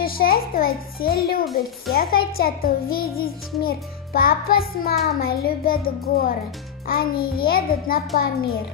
Путешествовать все любят, все хотят увидеть мир. Папа с мамой любят горы, они едут на Памир.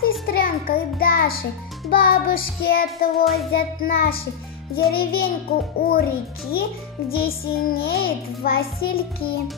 Сестренка Даши, бабушки отвозят наши деревеньку у реки, где синеет васильки.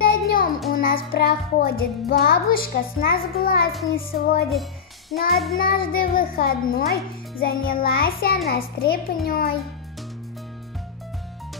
За днем у нас проходит, бабушка с нас глаз не сводит, но однажды выходной занялась она стрепней.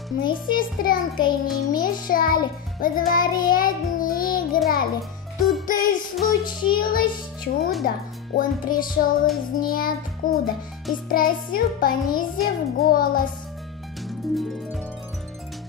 Мы с сестренкой не мешали, во дворе одни играли. Тут-то и случилось чудо. Он пришел из ниоткуда и спросил, понизив голос.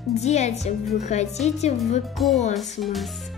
Дети, вы хотите в космос?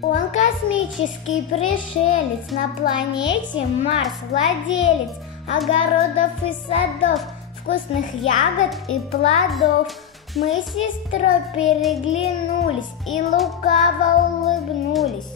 Он космический пришелец на планете Марс, владелец огородов и садов, вкусных ягод и плодов. Мы с сестрой переглянулись и лукаво улыбнулись.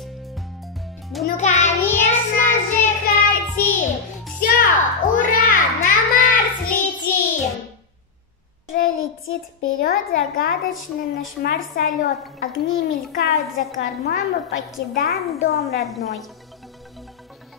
Ну, конечно же, хотим! Все, ура, на Марс летим! Уже летит вперед загадочный наш марсолет. Огни мелькают за кормой, мы покидаем дом родной.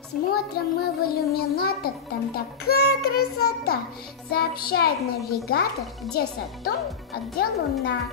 Смотрим мы в иллюминатор, там такая красота, сообщает навигатор, где Сатурн, а где Луна.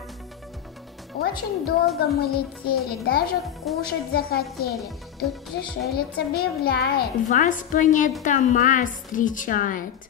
Очень долго мы летели, даже кушать захотели. Тут пришелец объявляет. Вас планета Марс встречает.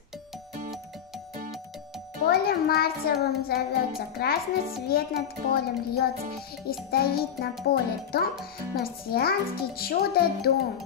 Поле Марсовым зовется, красный свет над полем льется, и стоит на поле дом, марсианский чудо-дом.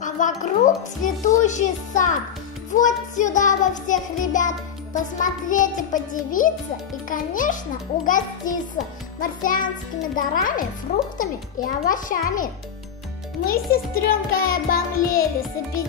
А вокруг цветущий сад, вот сюда во всех ребят, посмотреть и подивиться, и, конечно, угоститься марсианскими дарами, фруктами и овощами. Мы с сестренкой обомлели, с аппетитом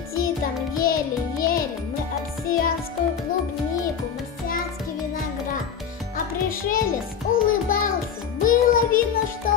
Пришелец улыбался, было видно, что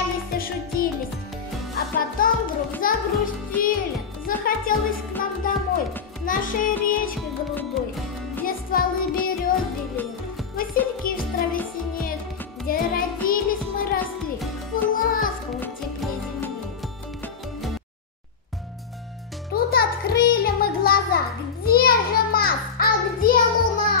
глаза, где же Марс, а где Луна?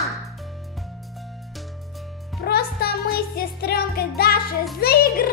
Просто мы с сестренкой Дашей заигрались